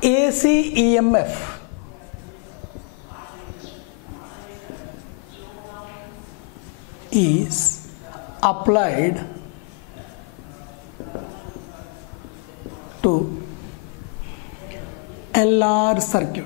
AC EMF is applied to LR circuit.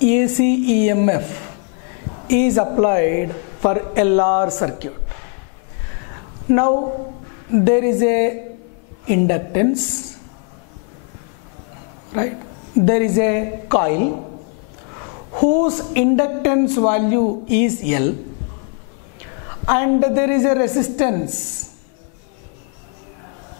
AC EMF is applied for LR circuit. Now there is a inductance, right? There is a coil whose inductance value is L and there is a resistance.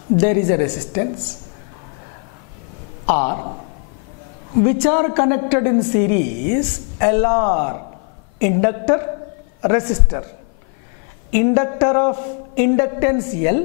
There is a resistance R which are connected in series LR inductor resistor inductor of inductance L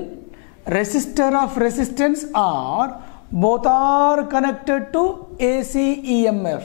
resistor of resistance R both are connected to AC EMF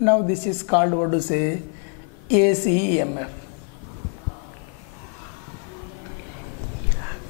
now this is called what to say? AC EMF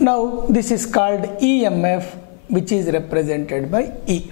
now this is called EMF which is represented by E.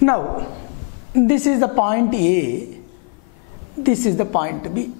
Now, this is the point A, this is the point B.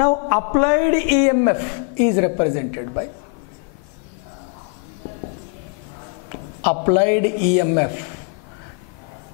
Now, applied EMF is represented by applied EMF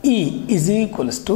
E is equals to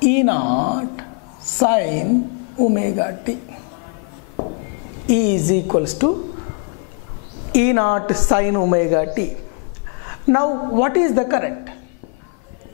E naught sine omega t. E is equals to E naught sine omega t. Now, what is the current?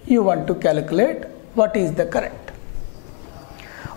You want to calculate what is the current.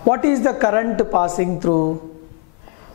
What is the current passing through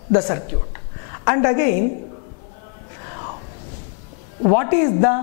the circuit? And again, what is the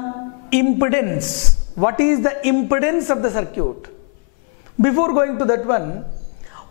impedance? What is the impedance of the circuit? Before going to that one,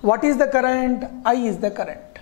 what is the current? I is the current.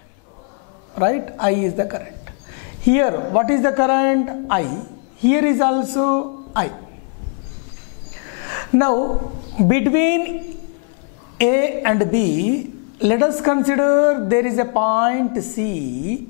Right? I is the current. Here, what is the current? I. Here is also I. Now, between A and B, let us consider there is a point C.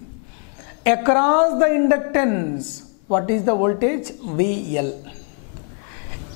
Across the inductance, what is the voltage? VL.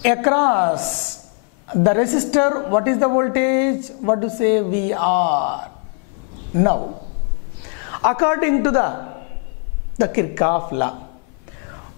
Across the resistor, what is the voltage? What to say? VR. Now, according to the, the Kirchhoff law,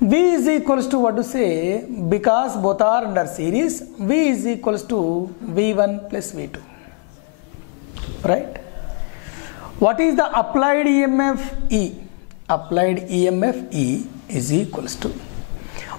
V is equals to what to say because both are under series V is equals to V1 plus V2 right? What is the applied EMF E? Applied EMF E is equals to.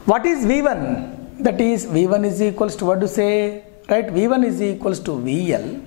What is V1 that is V1 is equals to what to say? Right? V1 is equals to VL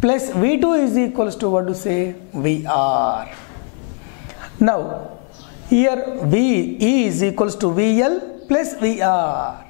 plus V2 is equals to what to say? VR now here V E is equals to VL plus VR.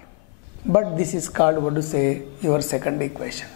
But this is called what to say? Your second equation.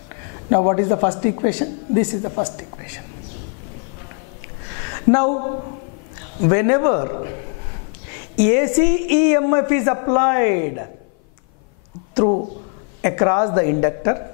Now what is the first equation? This is the first equation. Now whenever AC EMF is applied through across the inductor,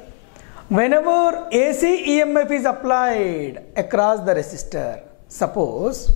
whenever AC EMF is applied across the resistor, suppose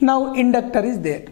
now inductor is there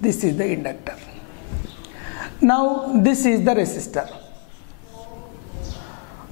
this is the inductor now this is the resistor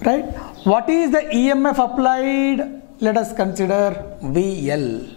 right? What is the emf applied? Let us consider vl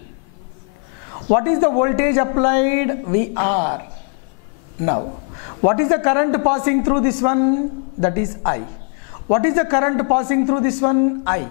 what is the voltage applied? Vr now what is the current passing through this one? That is i. What is the current passing through this one? I.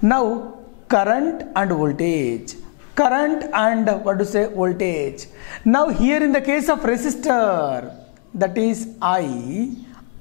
Now current and voltage. Current and what to say? Voltage. Now here in the case of resistor that is i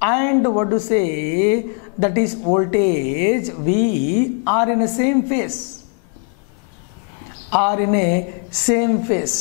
and what to say that is voltage v are in a same phase. Are in a same phase.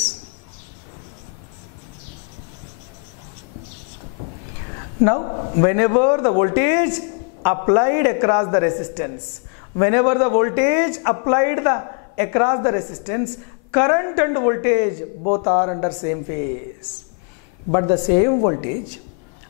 Now whenever the voltage applied across the resistance whenever the voltage applied the across the resistance current and voltage both are under same phase. But the same voltage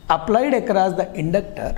applied across the inductor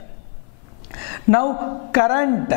now current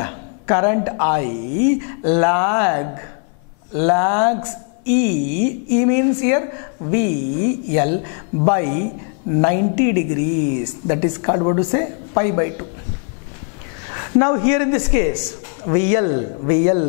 current I lag lags E E means here VL by 90 degrees. That is called what to say? Pi by 2 now here in this case VL VL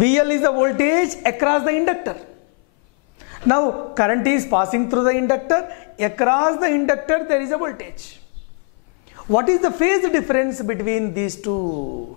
VL is the voltage across the inductor. Now current is passing through the inductor. Across the inductor there is a voltage what is the phase difference between these two?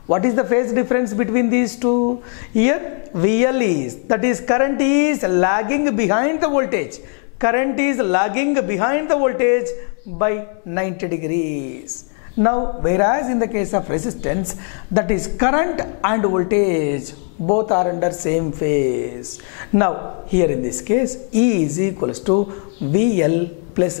What is the phase difference between these two? Here VL is that is current is lagging behind the voltage. Current is lagging behind the voltage by 90 degrees. Now whereas in the case of resistance that is current and voltage both are under same phase. Now here in this case E is equals to VL plus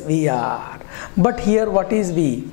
VR but here what is V?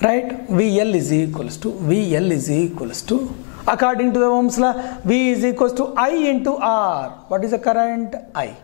Right? VL is equals to VL is equals to according to the Ohm's law V is equals to I into R. What is the current? I.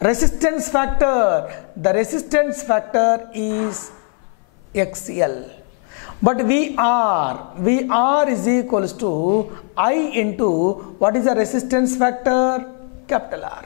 Resistance factor. The resistance factor is XL but VR VR is equals to I into what is the resistance factor? Capital R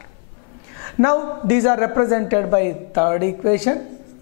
now these are represented by third equation.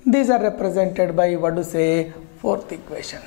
These are represented by what to say fourth equation.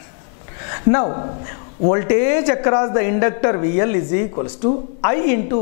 Now voltage across the inductor VL is equals to I into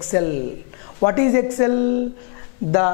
XL what is XL the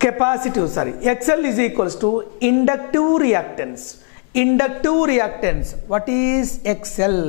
capacitive sorry XL is equals to inductive reactance. Inductive reactance what is XL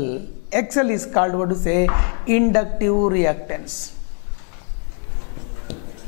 XL is called what to say inductive reactance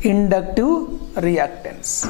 inductive reactance.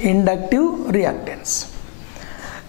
Inductive reactance.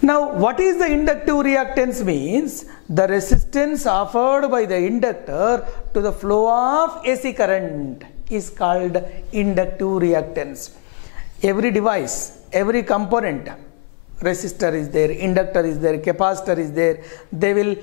Now what is the inductive reactance means? The resistance offered by the inductor to the flow of AC current is called inductive reactance. Every device every component resistor is there inductor is there capacitor is there. They will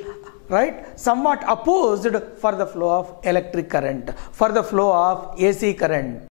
right? Somewhat opposed for the flow of electric current for the flow of AC current